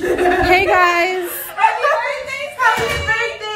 hey guys. Happy birthday! Happy birthday!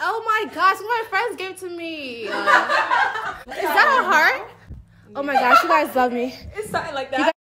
Oh my gosh, my friends gave to me. Uh, is that a heart? Oh my gosh, you guys love me. It's something like that.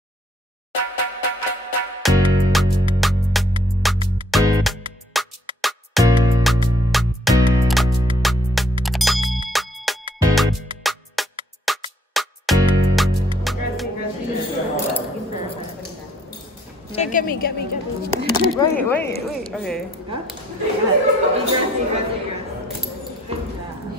Wait, wait, wait. Okay.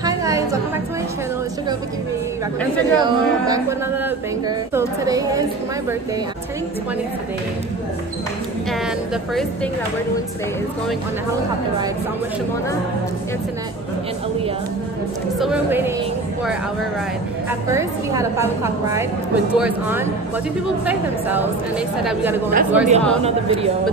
Hi guys, welcome back to my channel. It's your girl Vicky Bee, back with another video, back with another banger. So today is my birthday. I'm turning 20 today. And the first thing that we're doing today is going on the helicopter ride. So I'm with Shimona, Internet, and Aaliyah. So we're waiting for our ride. At first, we had a 5 o'clock ride with doors on, but these people played themselves and they said that we gotta go on That's doors gonna be a whole nother video. But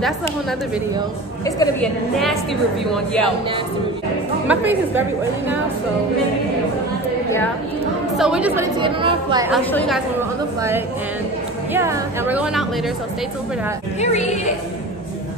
that's a whole nother video. It's gonna be a nasty review on Yelp. nasty review. My face is very oily now, so yeah. So we're just waiting to get on our flight. I'll show you guys when we're on the flight, and yeah, and we're going out later, so stay tuned for that. Period.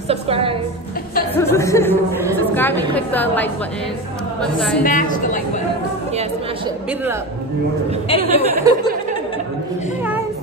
Subscribe. Subscribe and click the like button. Guys. Smash the like button. Yeah, smash it. Beat it up. Hey guys.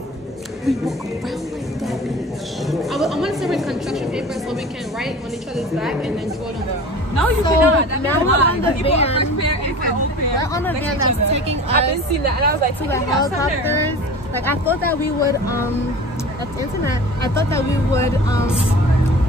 We walk around like that bitch. I, am gonna separate construction paper so we can write on each other's back and then draw it on the. No, you So, cannot. That's now not we're on the People are van. first pair and. We're on next van that's taking I've been us seeing that and I was like, to the "Take it helicopters. Like I thought that we would um at the internet. I thought that we would um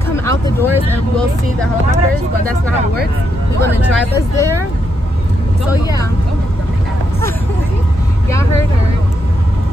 come out the doors and we'll see the helicopters, but that's not how it works. They're gonna drive us there. So yeah, y'all heard her.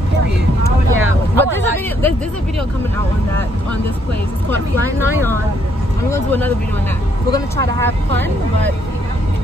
Period. Yeah, but there's a video. There's, there's a video coming out on that on this place. It's called FlyNYON. I'm gonna do another video on that. We're gonna try to have fun, but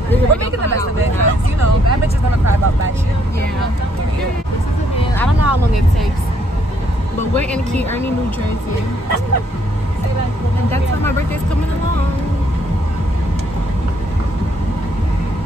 We're making the best of it because, you know, bad bitches gonna cry about bad shit. Yeah. Long it takes, but we're in Kearny, New Jersey. And that's why my birthday's coming along.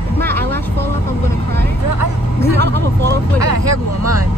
If my eyelash fall off, I'm gonna cry. Girl, I, I'm, I'm gonna fall off with I got hair glue on mine.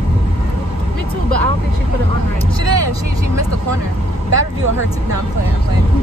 Me too, but I don't think she put it on right. She did. She she missed the corner. Bad review on her too. No, I'm playing. I'm playing.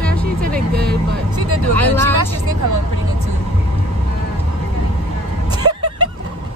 Yeah, she did it good, but She did do it. good. She matched your skin color pretty good too.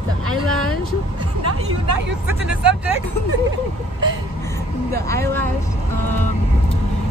the eyelash, you. Not you. Switching the subject. the eyelash, um,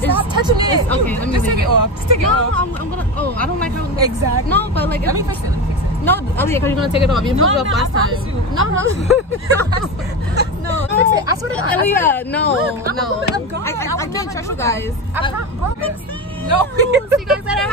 Stop touching it. okay, let me Just take it it. off. Just take it no. I'm, I'm gonna. Oh, I don't like how. Exactly. No, but like, Let me fix it. Let me fix it. no, Aaliyah, because you're gonna take it off. You No, moved it up no, last time. you. No, no, No, fix it. I swear to God. I Aaliyah, no, Look, I'm no. of God. I, I, I, I can't trust you guys. I pro- bro, fix it. No. See you guys later.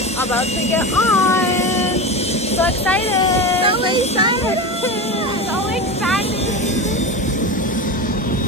We're about to get on. So excited. So excited. So excited.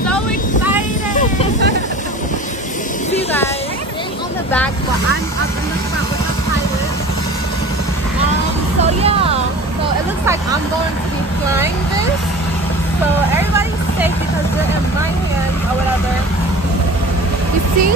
So excited. See you guys. I'm on the back, but I'm up in the front with the pilot. Um, so yeah. So it looks like I'm going to be flying this. So everybody's safe because we're in my hands or whatever. You see?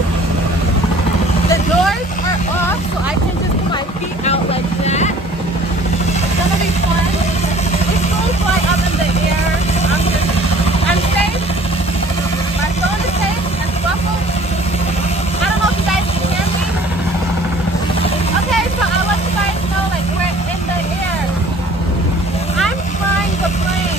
The doors off, so I can just put my feet out like that.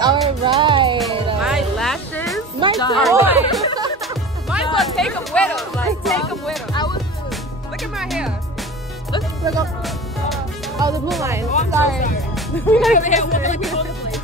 Our ride. My lashes. My boy. Might as well take them with them. Like, take them with them. I was. Look at my hair. Look, look up. Oh, oh, the blue line. Oh, I'm so sorry. sorry. We're gonna at my hair looking like all over the place.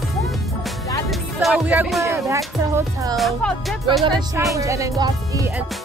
I didn't even So we are video. going back to the hotel. We're gonna change and then go out to eat and.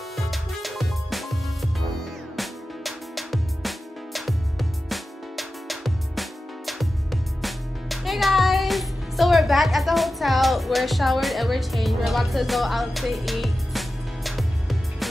We're showered and we're changed. We're about to go out to eat.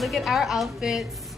Look at our outfits.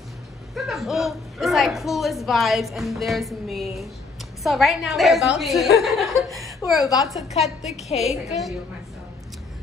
Ooh, it's like clueless vibes, and there's me. So right now we're about me. to we're about to cut the cake.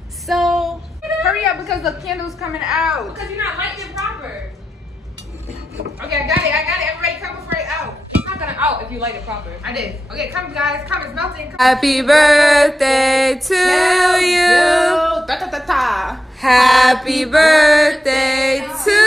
So Hurry up because the candle's coming out. Because you're not lighting it proper. Okay, I got it. I got it. Everybody come before it out. It's not gonna out if you light it proper. I did. Okay, come guys. Come. It's melting. Come. Happy birthday to you. Ta ta ta ta. Happy birthday to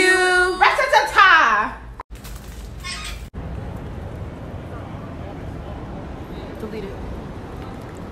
you. Ta ta ta.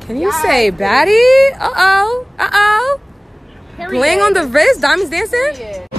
Can you say baddie? Uh oh. Uh oh. Bling on the wrist. Diamonds dancing. Hey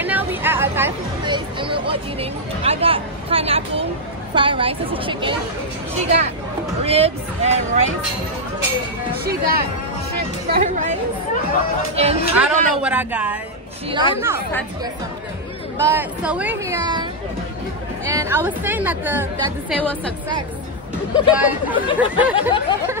Right now we at a Thai food place and we're all eating. I got pineapple fried rice. It's a chicken. She got ribs and rice. She got shrimp fried rice. And I don't got- know what I got. She don't know. Had to get something. But so we're here, and I was saying that the that the sale was success, but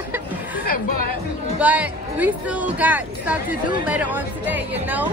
but we still got stuff to do later on today. You know,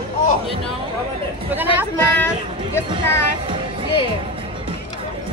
you know, we're gonna have fun. Get some cash. Yeah.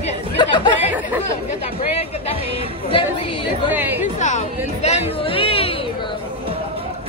Get, get that bread. Get, look, get that bread. Get that egg. Then leave. Peace out. Then leave.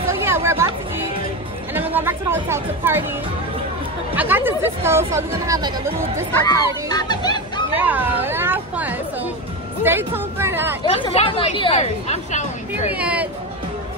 So yeah, we're about to eat, and then we're going back to the hotel to party. I got this disco, so we're gonna have like a little disco party. Yeah, we're gonna have fun. So stay tuned for that. I'm showering first. I'm showering first. Period.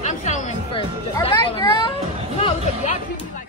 I'm showering first. All right, girl. No, because y'all treat me like